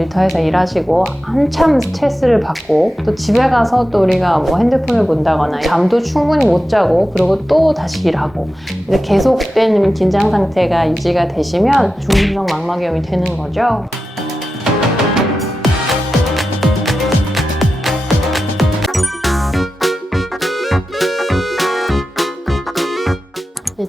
일터에서 일하시고 한참 스트레스를 받고 또 집에 가서 또 우리가 뭐 핸드폰을 본다거나 잠도 충분히 못 자고 그리고 또 다시 일하고 계속된 긴장 상태가 유지가 되시면 중심성 망막염이 되는 거죠.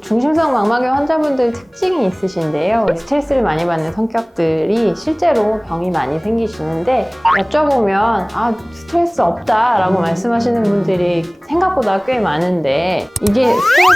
중심성 망막염 환자분들 특징이 있으신데요. 스트레스를 많이 받는 성격들이 실제로 병이 많이 생기시는데 여쭤보면 아 스트레스 없다라고 말씀하시는 분들이 생각보다 꽤 많은데 이게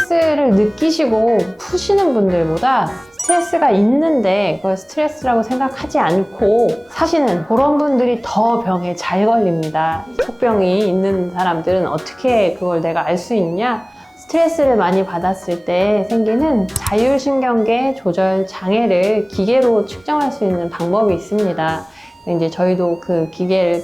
스트레스를 느끼시고 푸시는 분들보다 스트레스가 있는데 그걸 스트레스라고 생각하지 않고 사시는 그런 분들이 더 병에 잘 걸립니다. 속병이 있는 사람들은 어떻게 그걸 내가 알 수 있냐? 스트레스를 많이 받았을 때 생기는 자율신경계 조절 장애를 기계로 측정할 수 있는 방법이 있습니다. 이제 저희도 그 기계를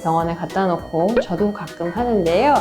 병원에 갖다 놓고 저도 가끔 하는데요.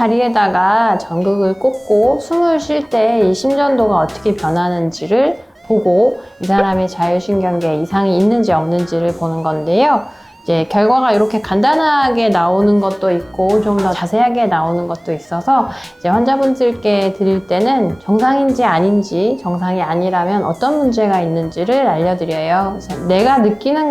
다리에다가 전극을 꽂고 숨을 쉴 때 이 심전도가 어떻게 변하는지를 보고 이 사람의 자율신경계에 이상이 있는지 없는지를 보는 건데요. 이제 결과가 이렇게 간단하게 나오는 것도 있고 좀 더 자세하게 나오는 것도 있어서 이제 환자분들께 드릴 때는 정상인지 아닌지 정상이 아니라면 어떤 문제가 있는지를 알려드려요. 내가 느끼는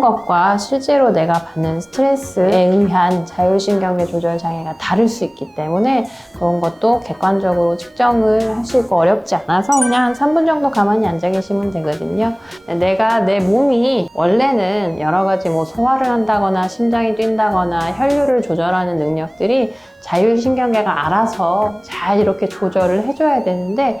것과 실제로 내가 받는 스트레스에 의한 자율신경계 조절 장애가 다를 수 있기 때문에 그런 것도 객관적으로 측정을 하시고 어렵지 않아서 그냥 한 3분 정도 가만히 앉아 계시면 되거든요. 내가 내 몸이 원래는 여러 가지 뭐 소화를 한다 거나 심장이 뛴다거나 혈류를 조절하는 능력들이 자율신경계가 알아서 잘 이렇게 조절을 해줘야 되는데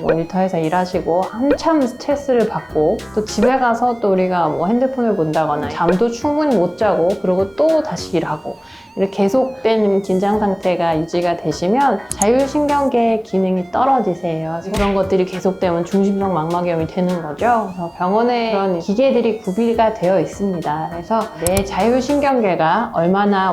뭐 일터에서 일하시고 한참 스트레스를 받고 또 집에 가서 또 우리가 뭐 핸드폰을 본다거나 잠도 충분히 못 자고 그리고 또 다시 일하고 이렇게 계속된 긴장 상태가 유지가 되시면 자율신경계 기능이 떨어지세요. 그런 것들이 계속되면 중심성 망막염이 되는 거죠. 그래서 병원에 그런 기계들이 구비가 되어 있습니다. 그래서 내 자율신경계가 얼마나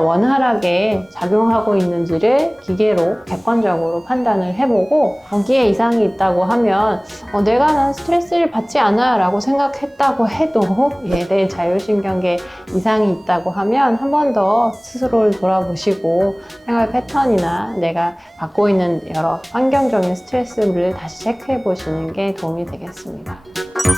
원활하게 작용하고 있는지 를 기계로 객관적으로 판단을 해보고 거기에 이상이 있다고 하면 어, 내가 난 스트레스를 받지 않아 라고 생각했다고 해도 예, 내 자율신경계 이상이 있다고 하면 한 번 더 스스로를 돌아보시고 생활 패턴이나 내가 받고 있는 여러 환경적인 스트레스를 다시 체크해 보시는 게 도움이 되겠습니다.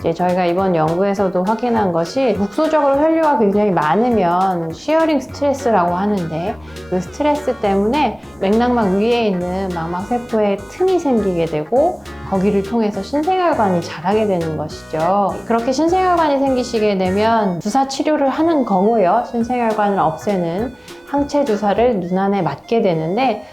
이제 저희가 이번 연구에서도 확인한 것이 국소적으로 혈류가 굉장히 많으면 쉬어링 스트레스라고 하는데 그 스트레스 때문에 맥락막 위에 있는 망막 세포에 틈이 생기게 되고 거기를 통해서 신생혈관이 자라게 되는 것이죠. 그렇게 신생혈관이 생기시게 되면 주사 치료를 하는 거고요. 신생혈관을 없애는 항체 주사를 눈안에 맞게 되는데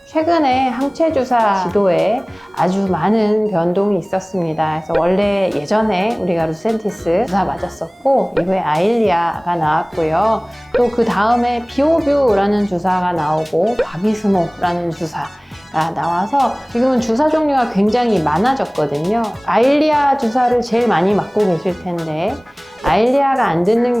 최근에 항체 주사 지도에 아주 많은 변동이 있었습니다. 그래서 원래 예전에 우리가 루센티스 주사 맞았었고 이후에 아일리아가 나왔고요. 또 그 다음에 비오뷰라는 주사가 나오고 바비스모라는 주사 가 나와서 지금은 주사 종류가 굉장히 많아졌거든요. 아일리아 주사를 제일 많이 맞고 계실 텐데 아일리아가 안 듣는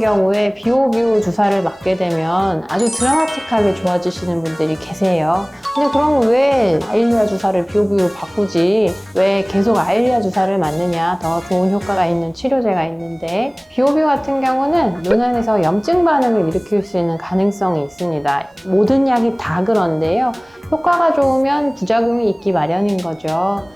경우에 비오비오 주사를 맞게 되면 아주 드라마틱하게 좋아지시는 분들이 계세요. 근데 그럼 왜 아일리아 주사를 비오비오 바꾸지? 왜 계속 아일리아 주사를 맞느냐? 더 좋은 효과가 있는 치료제가 있는데 비오비오 같은 경우는 눈안에서 염증 반응을 일으킬 수 있는 가능성이 있습니다. 모든 약이 다 그런데요. 효과가 좋으면 부작용이 있기 마련인 거죠.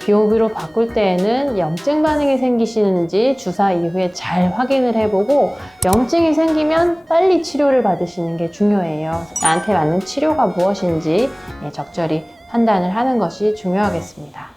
비오비로 바꿀 때에는 염증 반응이 생기시는지 주사 이후에 잘 확인을 해보고 염증이 생기면 빨리 치료를 받으시는 게 중요해요. 나한테 맞는 치료가 무엇인지 예, 적절히 판단을 하는 것이 중요하겠습니다.